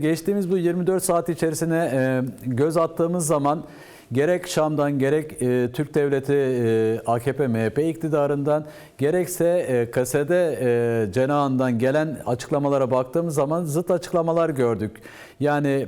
Geçtiğimiz bu 24 saat içerisine e, göz attığımız zaman gerek Şam'dan gerek e, Türk Devleti e, AKP MHP iktidarından gerekse e, kasede e, cenahından gelen açıklamalara baktığımız zaman zıt açıklamalar gördük. Yani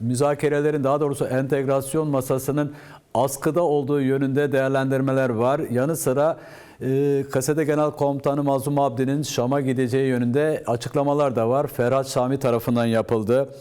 müzakerelerin daha doğrusu entegrasyon masasının askıda olduğu yönünde değerlendirmeler var. Yanı sıra e, Kasede Genel Komutanı Mazlum Abdi'nin Şam'a gideceği yönünde açıklamalar da var. Ferhat Şami tarafından yapıldı.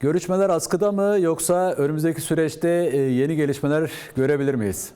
Görüşmeler askıda mı yoksa önümüzdeki süreçte e, yeni gelişmeler görebilir miyiz?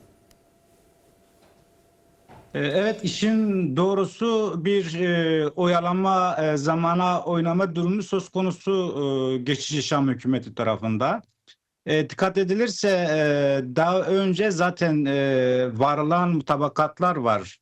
Ee, Evet işin doğrusu bir e, oyalanma e, zamana oynama durumu söz konusu e, geçici Şam hükümeti tarafında. E, dikkat edilirse e, daha önce zaten e, varılan mutabakatlar var.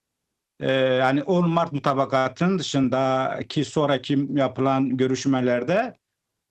E, yani 10 Mart mutabakatının dışındaki sonraki yapılan görüşmelerde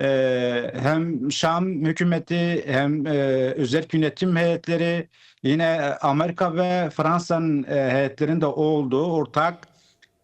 e, hem Şam hükümeti hem e, özel yönetim heyetleri yine Amerika ve Fransa'nın e, heyetlerinde olduğu ortak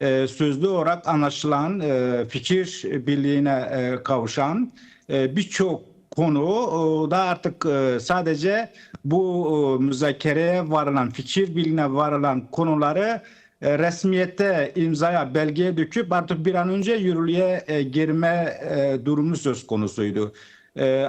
e, sözlü olarak anlaşılan e, fikir birliğine e, kavuşan e, birçok konu da artık e, sadece bu e, müzakereye varılan fikir birliğine varılan konuları e, resmiyette imzaya belgeye döküp artık bir an önce yürürlüğe girme durumu söz konusuydu.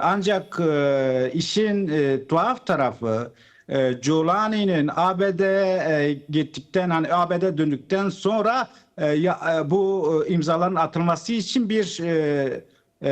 Ancak işin tuhaf tarafı Giuliani'nin ABD'ye gittikten hani ABD döndükten sonra bu imzaların atılması için bir e,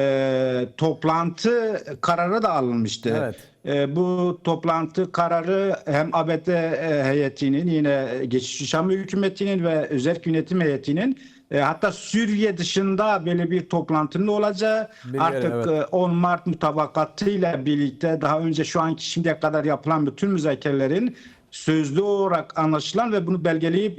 e, toplantı kararı da alınmıştı. Evet. E, bu toplantı kararı hem ABD e, heyetinin yine geçici Şam hükümetinin ve özel yönetim heyetinin e, hatta Suriye dışında böyle bir toplantının olacağı Bir artık evet. e, 10 Mart mutabakatıyla birlikte daha önce şu anki şimdiye kadar yapılan bütün müzakerelerin sözlü olarak anlaşılan ve bunu belgeleyip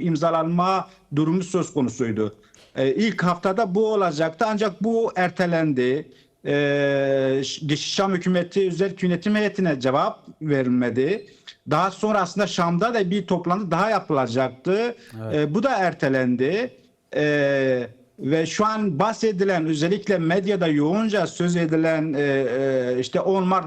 imzalanma durumu söz konusuydu. E, ilk haftada bu olacaktı ancak bu ertelendi. E, Şam hükümeti özel yönetim heyetine cevap verilmedi. Daha sonra aslında Şam'da da bir toplantı daha yapılacaktı. E, bu da ertelendi. E, ve şu an bahsedilen özellikle medyada yoğunca söz edilen e, e, işte 10 Mart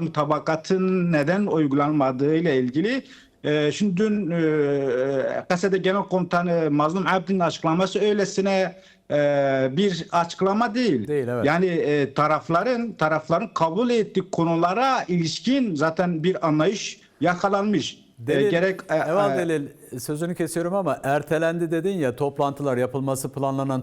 mutabakatın neden uygulanmadığı ile ilgili e, şimdi dün e, Kasede Genel Komutanı Mazlum Abdi'nin açıklaması öylesine e, bir açıklama değil. Değil, evet. Yani e, tarafların tarafların kabul ettiği konulara ilişkin zaten bir anlayış yakalanmış. E, Delil, gerek e, Eval e, Delil sözünü kesiyorum ama ertelendi dedin ya toplantılar yapılması planlanan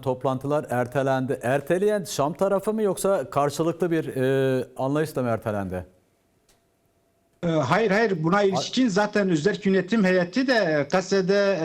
toplantılar ertelendi. Erteleyen Şam tarafı mı yoksa karşılıklı bir e, anlayışla mı ertelendi? E, Hayır hayır buna ilişkin zaten özel yönetim heyeti de Kase'de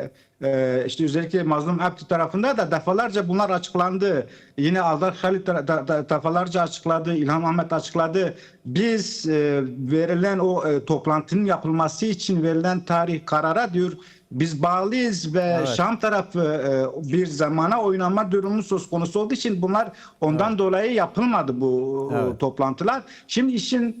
e, e, işte özellikle Mazlum Abdi tarafında da defalarca bunlar açıklandı. Yine Aldar Halit da, da- da- defalarca açıkladı, İlham Ahmet açıkladı. Biz e, verilen o e, toplantının yapılması için verilen tarih karara diyor biz bağlıyız ve Evet. Şam tarafı e, bir zamana oynama durumu söz konusu olduğu için bunlar ondan dolayı yapılmadı bu e, Evet. toplantılar. Şimdi işin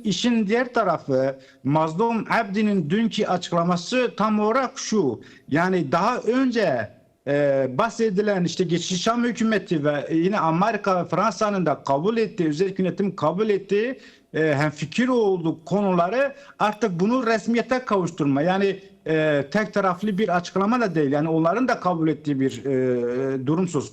işin diğer tarafı Mazlum Abdi'nin dünkü açıklaması tam olarak şu. Yani daha önce e, bahsedilen işte geçici Şam hükümeti ve yine Amerika ve Fransa'nın da kabul ettiği, özel yönetim kabul ettiği e, hem fikir olduğu konuları artık bunu resmiyete kavuşturma. Yani e, tek taraflı bir açıklama da değil. Yani onların da kabul ettiği bir e, durum söz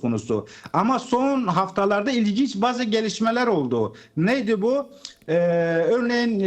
konusu. Ama son haftalarda ilginç bazı gelişmeler oldu. Neydi bu? E, örneğin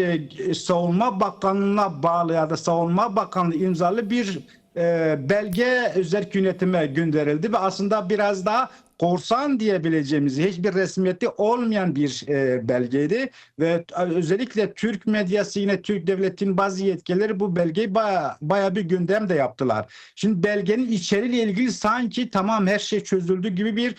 e, Savunma Bakanlığı'na bağlı ya da Savunma Bakanlığı imzalı bir e, belge özel yönetime gönderildi ve aslında biraz daha korsan diyebileceğimiz hiçbir resmiyeti olmayan bir e, belgeydi ve özellikle Türk medyası yine Türk devletinin bazı yetkilileri bu belgeyi baya, baya bir gündem de yaptılar. Şimdi belgenin içeriğiyle ilgili sanki tamam her şey çözüldü gibi bir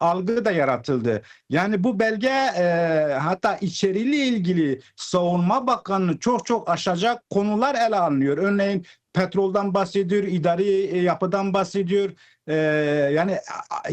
algı da yaratıldı. Yani bu belge e, hatta içeriğiyle ilgili Savunma Bakanlığı çok çok aşacak konular ele alınıyor. Örneğin petroldan bahsediyor, idari e, yapıdan bahsediyor. E, yani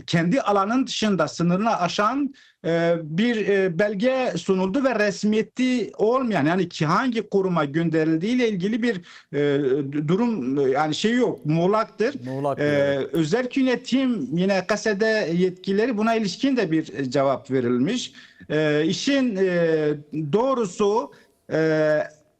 kendi alanın dışında sınırını aşan e, bir e, belge sunuldu ve resmiyeti olmayan yani ki hangi kuruma gönderildiği ile ilgili bir e, durum e, yani şey yok, muğlaktır. Muğlak Ee, diyor. özel yönetim yine kasede yetkileri buna ilişkin de bir e, cevap verilmiş. Ee, işin e, doğrusu e,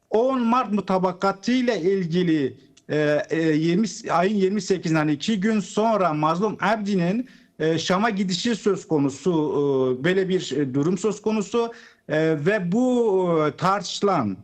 10 Mart mutabakatı ile ilgili e, e, 20 ayın 28'inden hani iki gün sonra Mazlum Abdi'nin e, Şam'a gidişi söz konusu e, böyle bir e, durum söz konusu E, ve bu e, tartışılan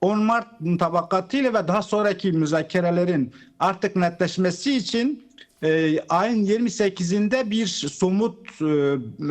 10 Mart mutabakatıyla ve daha sonraki müzakerelerin artık netleşmesi için e, ayın 28'inde bir somut e,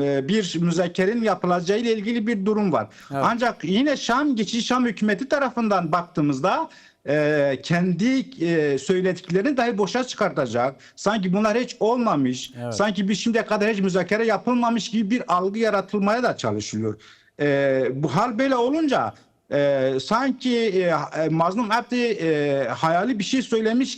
e, bir müzakerenin yapılacağı ile ilgili bir durum var. Evet. Ancak yine Şam geçici Şam hükümeti tarafından baktığımızda e, kendi e, söylediklerini dahi boşa çıkartacak. Sanki bunlar hiç olmamış. Evet. Sanki bir şimdiye kadar hiç müzakere yapılmamış gibi bir algı yaratılmaya da çalışılıyor. E, bu hal böyle olunca e, sanki e, e, Mazlum Abdi e, hayali bir şey söylemiş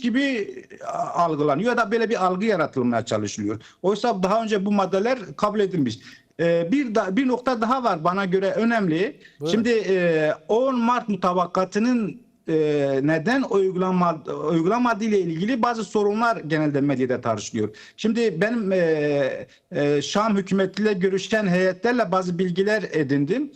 gibi e, algılanıyor ya da böyle bir algı yaratılmaya çalışılıyor. Oysa daha önce bu maddeler kabul edilmiş. E, bir da, bir nokta daha var bana göre önemli. Buyurun. Şimdi e, 10 Mart mutabakatının e, neden uygulama, uygulamadığı ile ilgili bazı sorunlar genelde medyada tartışılıyor. Şimdi benim e, e, Şam hükümetiyle görüşen heyetlerle bazı bilgiler edindim.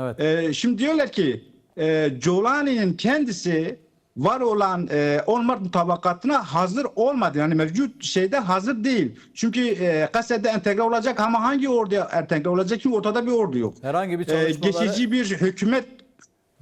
Evet. Ee, şimdi diyorlar ki e, Jolani'nin kendisi var olan e, 10 Mart mutabakatına hazır olmadı. Yani mevcut şeyde hazır değil. Çünkü e, Kase'de entegre olacak ama hangi orduya entegre olacak ki ortada bir ordu yok. Herhangi bir Ee, çalışmaları geçici bir hükümet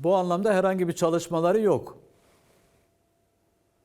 bu anlamda herhangi bir çalışmaları yok.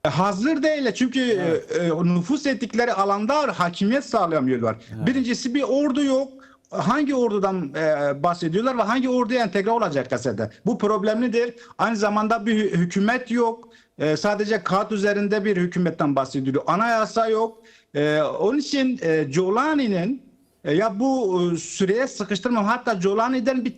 hazır değil çünkü e, e, nüfus ettikleri alanda hakimiyet sağlayamıyorlar. Birincisi bir ordu yok. Hangi ordudan e, bahsediyorlar ve hangi orduya entegre olacak kasede? Bu problemlidir. Aynı zamanda bir hü- hükümet yok. E, sadece kağıt üzerinde bir hükümetten bahsediliyor. Anayasa yok. E, onun için e, Jolani'nin e, Ya bu e, süreye sıkıştırmam. Hatta Jolani'den bir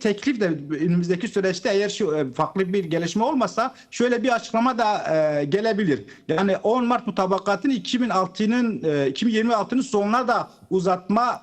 teklif de önümüzdeki süreçte eğer şu e, farklı bir gelişme olmasa şöyle bir açıklama da e, gelebilir. Yani 10 Mart mutabakatını 2006'nın e, 2026'nın sonuna da uzatma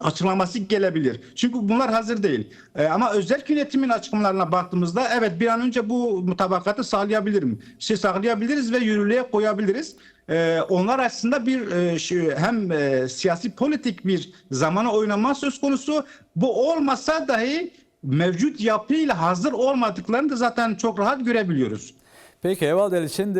açıklaması gelebilir. Çünkü bunlar hazır değil. E, ama özel yönetimin açıklamalarına baktığımızda evet bir an önce bu mutabakatı sağlayabilirim. Şey sağlayabiliriz ve yürürlüğe koyabiliriz. E, onlar aslında bir e, şu, hem e, siyasi politik bir zamana oynama söz konusu. Bu olmasa dahi mevcut yapıyla hazır olmadıklarını da zaten çok rahat görebiliyoruz. Peki Evadeli şimdi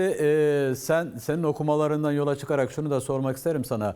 e, sen senin okumalarından yola çıkarak şunu da sormak isterim sana.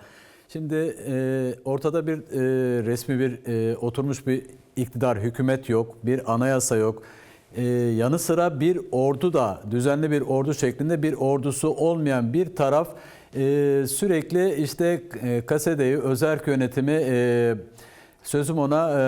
Şimdi e, ortada bir e, resmi bir e, oturmuş bir iktidar, hükümet yok, bir anayasa yok. E, yanı sıra bir ordu da düzenli bir ordu şeklinde bir ordusu olmayan bir taraf e, sürekli işte e, Kasede'yi, özerk yönetimi e, sözüm ona e,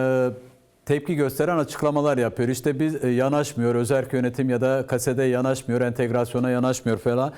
tepki gösteren açıklamalar yapıyor. İşte biz e, yanaşmıyor, özerk yönetim ya da kasede yanaşmıyor, entegrasyona yanaşmıyor falan.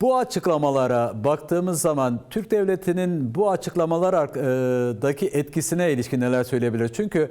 Bu açıklamalara baktığımız zaman Türk Devleti'nin bu açıklamalardaki etkisine ilişkin neler söyleyebiliriz? Çünkü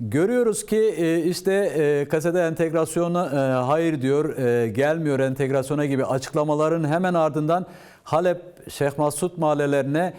görüyoruz ki e, işte e, kasede entegrasyona e, hayır diyor, gelmiyor entegrasyona gibi açıklamaların hemen ardından Halep, Şeyh Masud mahallelerine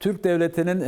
Türk Devleti'nin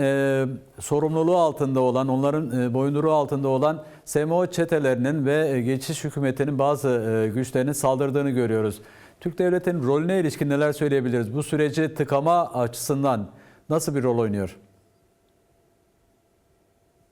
sorumluluğu altında olan, onların e, boyunduruğu altında olan SMO çetelerinin ve geçiş hükümetinin bazı güçlerinin saldırdığını görüyoruz. Türk Devleti'nin rolüne ilişkin neler söyleyebiliriz? Bu süreci tıkama açısından nasıl bir rol oynuyor?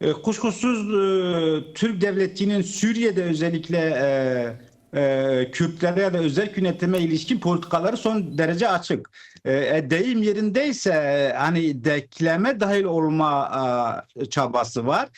E, Kuşkusuz e, Türk devletinin Suriye'de özellikle e, e, Kürtlere ya da özel yönetime ilişkin politikaları son derece açık. E, e, deyim yerindeyse hani dekleme dahil olma çabası var.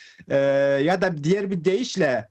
Ya da diğer bir deyişle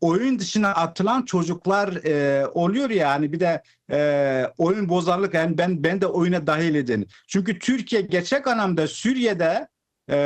oyun dışına atılan çocuklar oluyor ya hani bir de oyun bozarlık yani ben ben de oyuna dahil edin. Çünkü Türkiye gerçek anlamda Suriye'de e,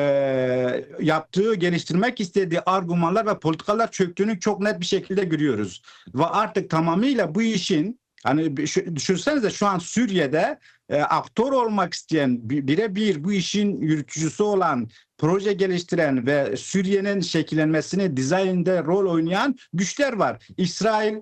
yaptığı, geliştirmek istediği argümanlar ve politikalar çöktüğünü çok net bir şekilde görüyoruz. Ve artık tamamıyla bu işin hani düşünsenize şu an Suriye'de e, aktör olmak isteyen bi- birebir bu işin yürütücüsü olan proje geliştiren ve Suriye'nin şekillenmesini dizaynında rol oynayan güçler var. İsrail,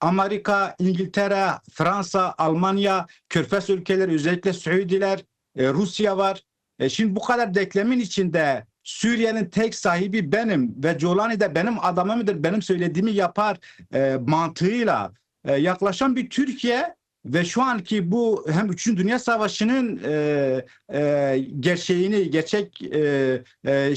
Amerika, İngiltere, Fransa, Almanya, Körfez ülkeleri, özellikle Suudiler, e, Rusya var. E, şimdi bu kadar denklemin içinde Suriye'nin tek sahibi benim ve Jolani de benim adamımdır, benim söylediğimi yapar e, mantığıyla e, yaklaşan bir Türkiye ve şu anki bu hem 3. Dünya Savaşı'nın e, e, gerçeğini, gerçek e, e,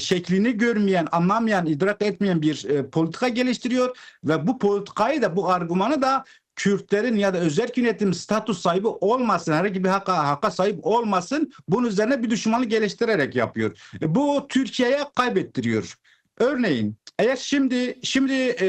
şeklini görmeyen, anlamayan, idrak etmeyen bir e, politika geliştiriyor ve bu politikayı da bu argümanı da Kürtlerin ya da özel yönetim statüs sahibi olmasın, herhangi bir hakka, hakka sahip olmasın, bunun üzerine bir düşmanlık geliştirerek yapıyor. E, Bu Türkiye'ye kaybettiriyor. Örneğin eğer şimdi şimdi e,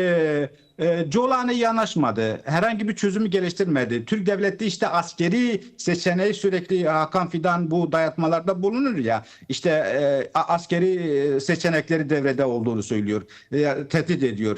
e, Colani yanaşmadı, herhangi bir çözümü geliştirmedi. Türk devleti işte askeri seçeneği sürekli Hakan Fidan bu dayatmalarda bulunur ya. İşte e, askeri e, seçenekleri devrede olduğunu söylüyor, e, tehdit ediyor.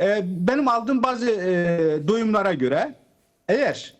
E, benim aldığım bazı e, duyumlara göre eğer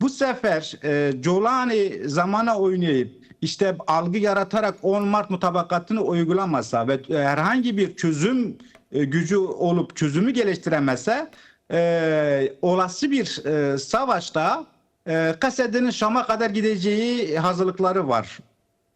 bu sefer e, Colani zamana oynayıp işte algı yaratarak 10 Mart mutabakatını uygulamasa ve e, herhangi bir çözüm e, gücü olup çözümü geliştiremezse e, olası bir e, savaşta e, Kasede'nin Şam'a kadar gideceği hazırlıkları var.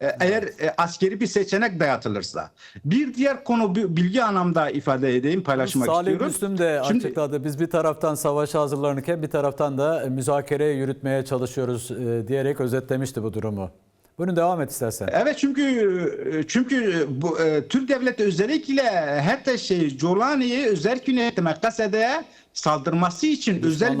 E, Eğer e, askeri bir seçenek dayatılırsa. Bir diğer konu bi- bilgi anlamda ifade edeyim, paylaşmak Salih istiyorum. Müslüm de Şimdi- açıkladı. Biz bir taraftan savaşa hazırlanırken bir taraftan da müzakere yürütmeye çalışıyoruz e, diyerek özetlemişti bu durumu. Bunu devam et istersen. Evet çünkü çünkü bu e, Türk devleti özellikle her şey Jolani'yi özel yönetime Kasede'ye saldırması için özel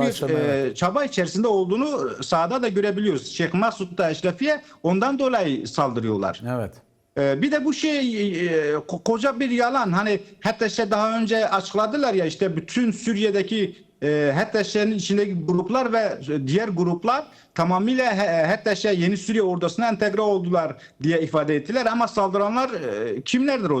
bir e, çaba içerisinde olduğunu sahada da görebiliyoruz. Şeyh Masud da Eşrefiye ondan dolayı saldırıyorlar. Evet. Ee, Bir de bu şey e, ko- koca bir yalan. Hani HETEŞ'e daha önce açıkladılar ya işte bütün Suriye'deki e, HETEŞ'in içindeki gruplar ve diğer gruplar tamamıyla He- HETEŞ'e yeni Suriye ordusuna entegre oldular diye ifade ettiler ama saldıranlar e, kimlerdir o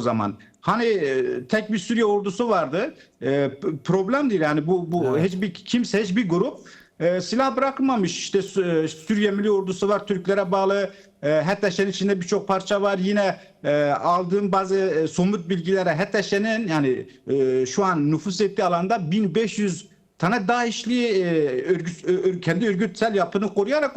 zaman? Hani e, tek bir Suriye ordusu vardı. E, problem değil yani bu bu Evet. hiçbir kimse hiçbir grup e, silah bırakmamış. İşte Suriye Milli Ordusu var, Türklere bağlı. E, içinde birçok parça var. Yine e, aldığım bazı e, somut bilgilere HETEŞ'in yani e, şu an nüfus ettiği alanda 1500 tane DAEŞ'li e, örgüt, ö- ö- kendi örgütsel yapını koruyarak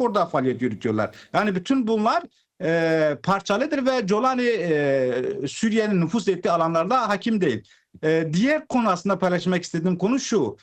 orada faaliyet yürütüyorlar. Yani bütün bunlar e, parçalıdır ve Colani e, Suriye'nin nüfus ettiği alanlarda hakim değil. E, diğer konu aslında paylaşmak istediğim konu şu.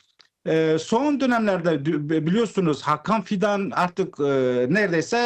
Ee, son dönemlerde biliyorsunuz Hakan Fidan artık e, neredeyse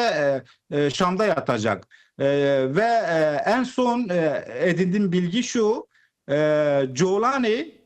e, e, Şam'da yatacak. E, ve e, en son e, edindiğim bilgi şu. E, Colani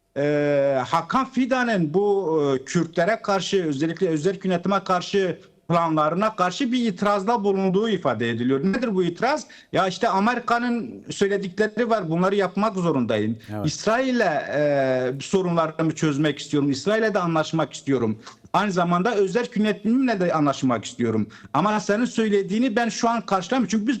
e, Hakan Fidan'ın bu e, Kürtlere karşı özellikle özel yönetime karşı planlarına karşı bir itirazda bulunduğu ifade ediliyor. Nedir bu itiraz? Ya işte Amerika'nın söyledikleri var. Bunları yapmak zorundayım. Evet. İsrail'le e, sorunlarımı çözmek istiyorum. İsrail'le de anlaşmak istiyorum. Aynı zamanda özel yönetimimle de anlaşmak istiyorum. Ama senin söylediğini ben şu an karşılamıyorum. Çünkü biz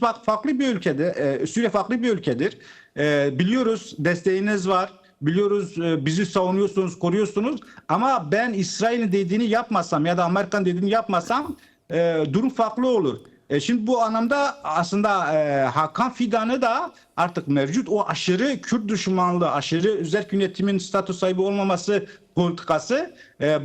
bak farklı bir ülkede, e, Suriye farklı bir ülkedir. E, biliyoruz desteğiniz var. Biliyoruz e, bizi savunuyorsunuz, koruyorsunuz. Ama ben İsrail'in dediğini yapmasam ya da Amerika'nın dediğini yapmasam e, durum farklı olur. E şimdi bu anlamda aslında e, Hakan Fidan'ı da artık mevcut o aşırı Kürt düşmanlığı, aşırı özel yönetimin statü sahibi olmaması politikası e,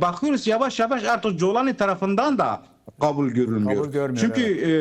bakıyoruz yavaş yavaş artık Colani tarafından da kabul görülmüyor. Kabul görmüyor, Çünkü e,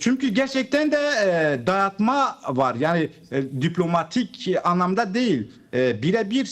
çünkü gerçekten de e, dayatma var. Yani e, diplomatik anlamda değil. E, birebir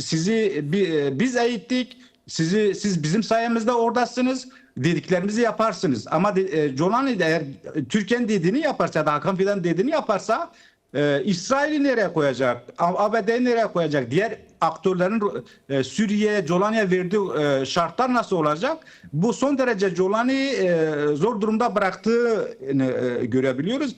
sizi bi- e, biz eğittik. Sizi siz bizim sayemizde oradasınız. Dediklerimizi yaparsınız. Ama de, e, Jolani de eğer Türkiye'nin dediğini yaparsa ya da Hakan Fidan dediğini yaparsa e, İsrail'i nereye koyacak? ABD'yi nereye koyacak? Diğer aktörlerin e, Suriye, Jolani'ye verdiği e, şartlar nasıl olacak? Bu son derece Jolani e, zor durumda bıraktığını e, görebiliyoruz.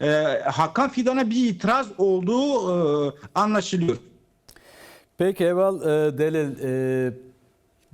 E, Hakan Fidan'a bir itiraz olduğu e, anlaşılıyor. Peki Eval e, Delil e,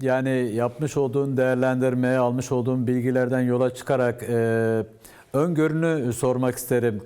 yani yapmış olduğun değerlendirme, almış olduğun bilgilerden yola çıkarak e, öngörünü sormak isterim.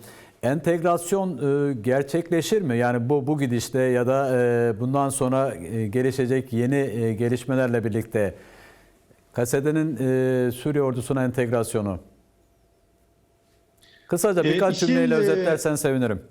Entegrasyon e, gerçekleşir mi? Yani bu bu gidişte ya da e, bundan sonra e, gelişecek yeni e, gelişmelerle birlikte Kasede'nin e, Suriye ordusuna entegrasyonu. Kısaca E, birkaç işin, cümleyle e, özetlersen sevinirim.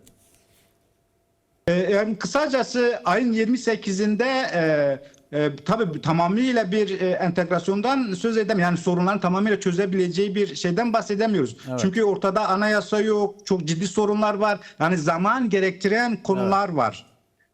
E, Yani kısacası ayın 28'inde e, e, tabii tamamıyla bir e, entegrasyondan söz edemiyoruz. Yani sorunların tamamıyla çözebileceği bir şeyden bahsedemiyoruz. Evet. Çünkü ortada anayasa yok, çok ciddi sorunlar var. Yani zaman gerektiren konular var.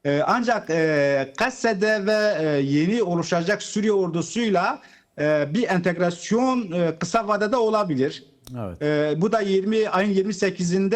E, ancak e, Kasse'de ve e, yeni oluşacak Suriye ordusuyla e, bir entegrasyon e, kısa vadede olabilir. Evet. E, bu da 20 ayın 28'inde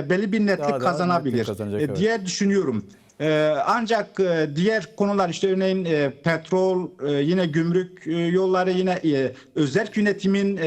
e, belli bir netlik Daha da kazanabilir netlik kazanacak, e, evet. diye düşünüyorum. E, ancak e, diğer konular işte örneğin e, petrol, e, yine gümrük e, yolları, yine e, özel yönetimin e,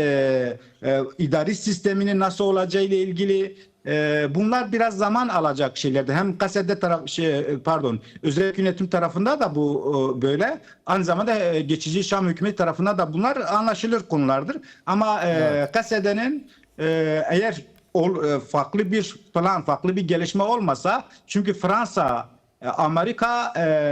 e, idari sisteminin nasıl olacağı ile ilgili e, bunlar biraz zaman alacak şeylerdi. Hem kasede taraf şey pardon özel yönetim tarafında da bu e, böyle. Aynı zamanda e, geçici Şam hükümeti tarafında da bunlar anlaşılır konulardır. Ama e, kasedenin e, eğer ol, farklı bir plan, farklı bir gelişme olmasa çünkü Fransa, Amerika e,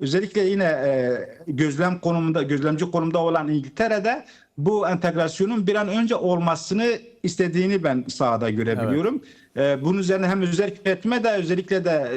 özellikle yine e, gözlem konumunda, gözlemci konumda olan İngiltere'de bu entegrasyonun bir an önce olmasını istediğini ben sahada görebiliyorum. E, bunun üzerine hem özel yönetime de özellikle de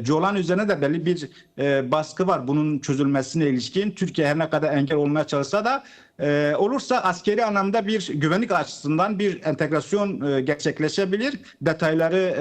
e, Colan üzerine de belli bir e, baskı var. Bunun çözülmesine ilişkin Türkiye her ne kadar engel olmaya çalışsa da e, olursa askeri anlamda bir güvenlik açısından bir entegrasyon e, gerçekleşebilir. Detayları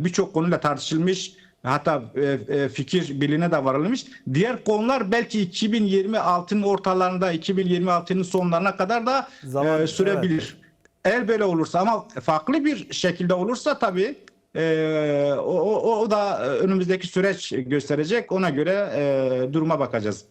e, birçok konuyla tartışılmış. Hatta e, e, fikir birliğine de varılmış. Diğer konular belki 2026'nın ortalarında, 2026'nın sonlarına kadar da Zaman- e, sürebilir. Eğer böyle olursa ama farklı bir şekilde olursa tabii e, o, o, o da önümüzdeki süreç gösterecek. Ona göre e, duruma bakacağız.